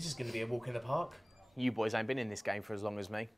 This is going to be a walk in the park. You boys ain't been in this game for as long as me.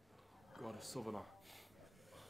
God, a southerner.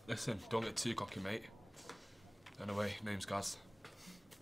Listen, don't get too cocky, mate. Anyway, name's Gaz.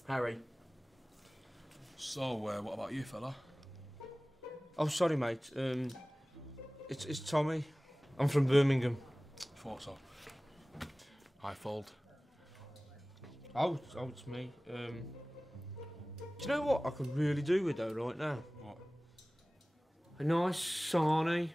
Harry. So, uh, what about you, fella? Oh, sorry, mate. Um, it's it's Tommy. I'm from Birmingham. Thought so. I fold. Oh, it's- oh, it's me. Um, do you know what I could really do with though right now? A nice sarnie.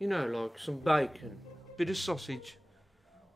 You know, like some bacon, bit of sausage,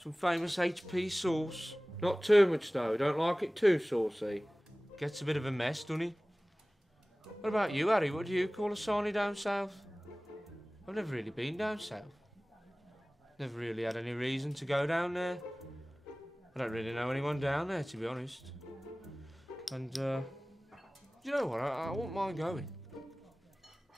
some famous HP sauce. Not too much though. Don't like it too saucy. Gets a bit of a mess, doesn't it? What about you, Harry? What do you call a sarnie down south? I've never really been down south. Never really had any reason to go down there. I don't really know anyone down there, to be honest. And, uh, you know what? I, I won't mind going.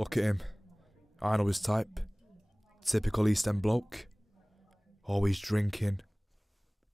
Look at him. I know his type. Typical East End bloke. Always drinking.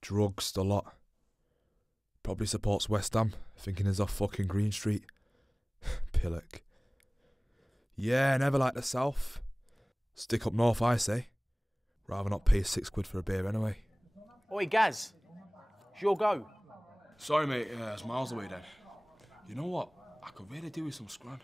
Drugs a lot. Probably supports West Ham, thinking he's off fucking Green Street. Pillock. Yeah, never like the South. Stick up north, I say. Rather not pay six quid for a beer anyway. Oi, Gaz. It's your go. Sorry, mate, uh, it's miles away then. You know what? I could really do with some scran.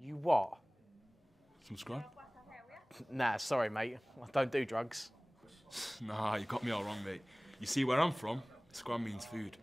You what? Some scran? Nah, sorry, mate. I don't do drugs. Nah, you got me all wrong, mate. You see, where I'm from, Scran means food.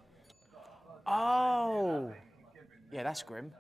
Oh. Yeah, that's grim.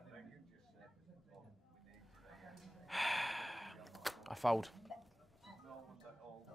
I fold.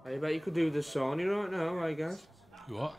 I bet you could do the sarnie right now, I guess. You what?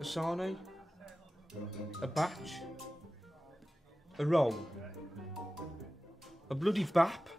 A sarnie, a batch, a roll, a bloody bap.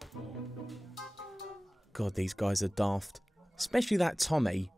God, these guys are daft. Especially that Tommy.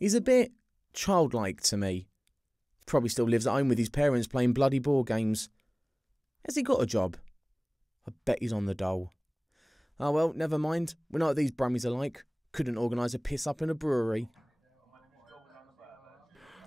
He's a bit childlike to me. Probably still lives at home with his parents playing bloody board games. Has he got a job? I bet he's on the dole. Oh well, never mind. We know what these brummies are like. Couldn't organise a piss up in a brewery.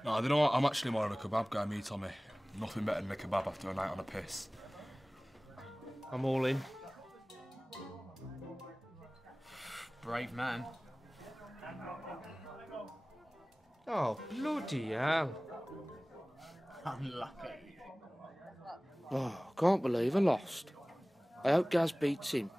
No, I don't know what, I'm actually more of a kebab guy, me, Tommy. Nothing better than a kebab after a night on a piss. I'm all in. Brave man. Oh, bloody hell. Unlucky. Oh, I can't believe I lost. I hope Gaz beats him.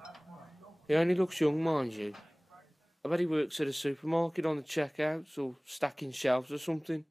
He only looks young, mind you. I bet he works at a supermarket on the checkouts or stacking shelves or something.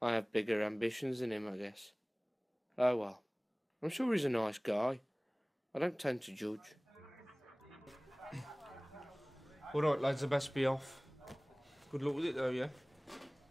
I have bigger ambitions than him, I guess. Oh well. I'm sure he's a nice guy. I don't tend to judge. All right, lads, I best be off. Good luck with it, though, yeah?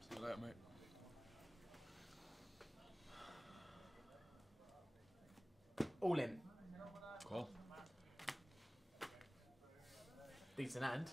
See you later, mate. All in. Cool. Decent hand.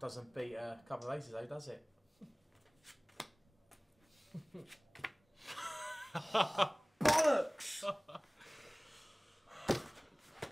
Doesn't beat a couple of aces though, does it? Bollocks!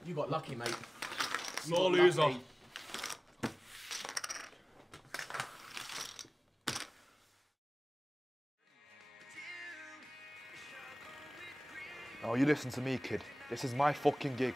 you got lucky, mate. You Sore loser. lucky. Oh, you listen to me, kid. This is my fucking gig.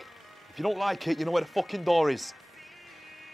If you don't like it, you know where the fucking door is.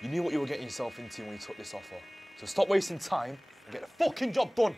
You knew what you were getting yourself into when you took this offer. So stop wasting time and get the fucking job done.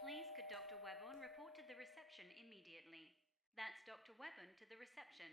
Please could Dr. Report to the reception immediately. That's Dr. Webborn to the reception.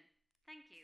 Thank you.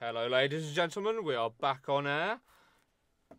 Hello, ladies and gentlemen, we are back on air.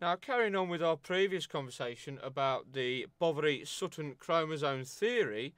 Now, carrying on with our previous conversation about the Boveri Sutton chromosome theory,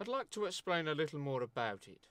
I'd like to explain a little more about it.